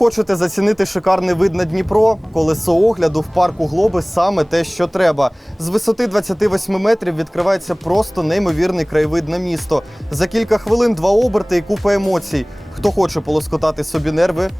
Хочете зацінити шикарний вид на Дніпро? Колесо огляду в парку Глоби саме те, що треба. З висоти 28 метрів відкривається просто неймовірний краєвид на місто. За кілька хвилин два оберти і купа емоцій. Хто хоче полоскотати собі нерви,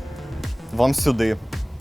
вам сюди.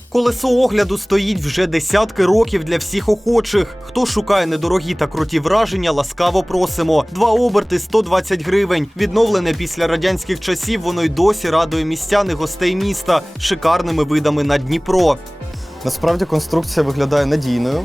Колесо огляду стоїть вже десятки років для всіх охочих. Хто шукає недорогі та круті враження, ласкаво просимо. Два оберти 120 гривень. Відновлене після радянських часів, воно й досі радує містян і гостей міста шикарними видами на Дніпро. Насправді конструкція виглядає надійною.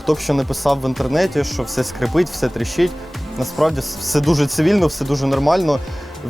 Хто б що не писав в інтернеті, що все скрипить, все тріщить. Насправді все дуже цивільно, все дуже нормально.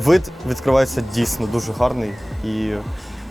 Вид відкривається дійсно дуже гарний. І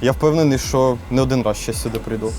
я впевнений, що не один раз ще сюди прийду.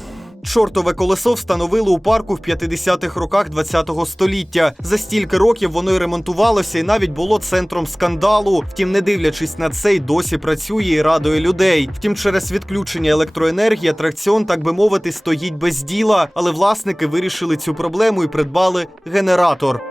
Чортове колесо встановили у парку в 50-х роках ХХ століття. За стільки років воно й ремонтувалося і навіть було центром скандалу. Втім, не дивлячись на це, й досі працює і радує людей. Втім, через відключення електроенергії атракціон, так би мовити, стоїть без діла. Але власники вирішили цю проблему і придбали генератор.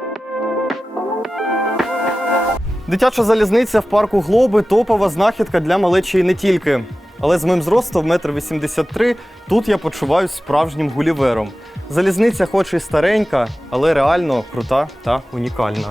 Дитяча залізниця в парку Глоби топова знахідка для малечі і не тільки. Але з моїм зростом 1,83 м тут я почуваюся справжнім гулівером. Залізниця, хоч і старенька, але реально крута та унікальна.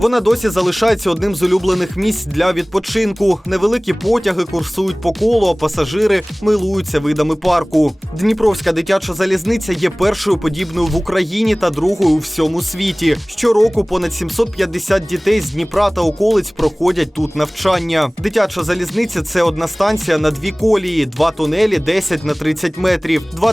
Вона досі залишається одним з улюблених місць для відпочинку. Невеликі потяги курсують по колу, а пасажири милуються видами парку. Дніпровська дитяча залізниця є першою подібною в Україні та другою у всьому світі. Щороку понад 750 дітей з Дніпра та околиць проходять тут навчання. Дитяча залізниця це одна станція на дві колії, два тунелі 10 на 30 метрів, два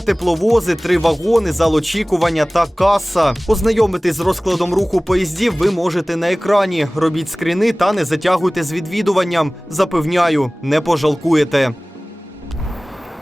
тепловози, три вагони, зал очікування та каса. Ознайомитись з розкладом руху поїздів ви можете на екрані. Робіть скріни та не затягуйте з відвідуванням. Запевняю, не пожалкуєте.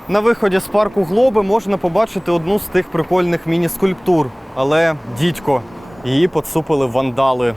На виході з парку Глоби можна побачити одну з тих прикольних міні-скульптур. Але дідько, її поцупили вандали.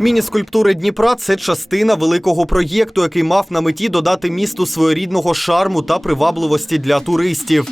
Міні-скульптури Дніпра це частина великого проєкту, який мав на меті додати місту своєрідного шарму та привабливості для туристів.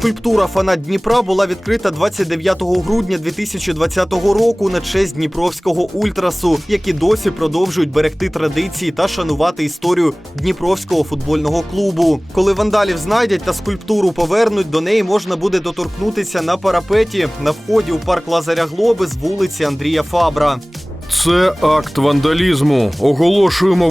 Скульптура фанат Дніпра була відкрита 29 грудня 2020 року на честь Дніпровського ультрасу, які досі продовжують берегти традиції та шанувати історію Дніпровського футбольного клубу. Коли вандалів знайдять та скульптуру повернуть, до неї можна буде доторкнутися на парапеті на вході у парк Лазаря Глоби з вулиці Андрія Фабра. Це акт вандалізму. Оголошуємо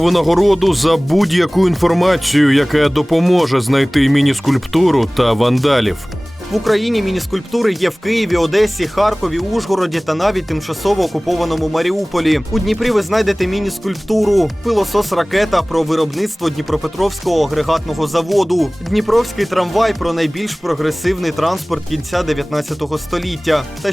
винагороду за будь-яку інформацію, яка допоможе знайти міні-скульптуру та вандалів. В Україні міні-скульптури є в Києві, Одесі, Харкові, Ужгороді та навіть тимчасово окупованому Маріуполі. У Дніпрі ви знайдете міні-скульптуру пилосос ракета про виробництво Дніпропетровського агрегатного заводу, Дніпровський трамвай про найбільш прогресивний транспорт кінця 19 століття та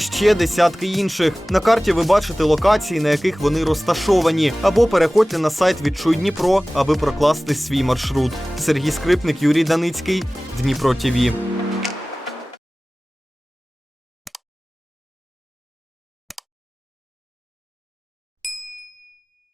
ще десятки інших. На карті ви бачите локації, на яких вони розташовані, або переходьте на сайт Відчуй Дніпро, аби прокласти свій маршрут. Сергій Скрипник, Юрій Даницький, Дніпро ТІВІ.